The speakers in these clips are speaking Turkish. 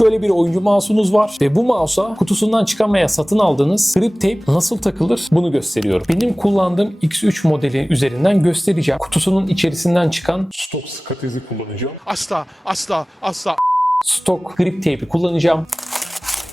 Şöyle bir oyuncu mouse'unuz var ve bu mouse'a kutusundan çıkan veya satın aldığınız grip tape nasıl takılır bunu gösteriyorum. Benim kullandığım X3 modeli üzerinden göstereceğim. Kutusunun içerisinden çıkan Stop skatezi kullanacağım. Asla, asla, asla. stok grip tape'i kullanacağım.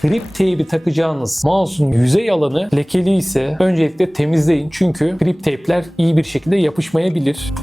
Grip tape'i takacağınız mouse'un yüzey alanı lekeli ise öncelikle temizleyin. Çünkü grip tape'ler iyi bir şekilde yapışmayabilir.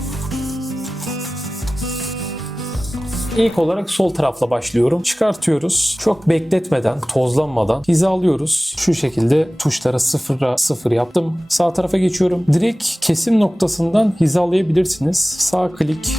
İlk olarak sol tarafla başlıyorum. Çıkartıyoruz. Çok bekletmeden, tozlanmadan hizalıyoruz. Şu şekilde tuşlara sıfıra sıfır yaptım. Sağ tarafa geçiyorum. Direkt kesim noktasından hizalayabilirsiniz. Sağ klik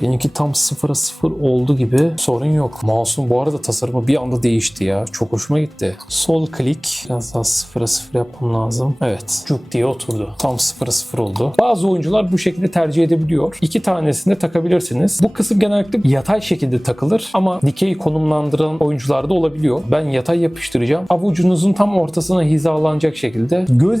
Benimki tam sıfıra sıfır oldu gibi sorun yok. Mouse'un bu arada tasarımı bir anda değişti ya. Çok hoşuma gitti. Sol klik. Biraz daha sıfıra sıfır yapmam lazım. Evet. Cuk diye oturdu. Tam sıfıra sıfır oldu. Bazı oyuncular bu şekilde tercih edebiliyor. İki tanesini de takabilirsiniz. Bu kısım genellikle yatay şekilde takılır ama dikey konumlandıran oyuncular da olabiliyor. Ben yatay yapıştıracağım. Avucunuzun tam ortasına hizalanacak şekilde göz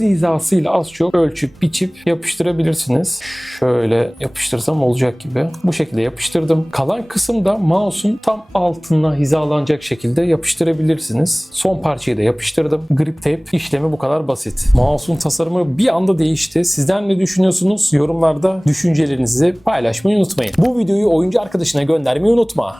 hizasıyla az çok ölçüp biçip yapıştırabilirsiniz. Şöyle yapıştırsam olacak gibi. Bu şekilde yapıştırdım. Kalan kısım da mouse'un tam altına hizalanacak şekilde yapıştırabilirsiniz. Son parçayı da yapıştırdım. Grip tape işlemi bu kadar basit. Mouse'un tasarımı bir anda değişti. Sizler ne düşünüyorsunuz? Yorumlarda düşüncelerinizi paylaşmayı unutmayın. Bu videoyu oyuncu arkadaşına göndermeyi unutma.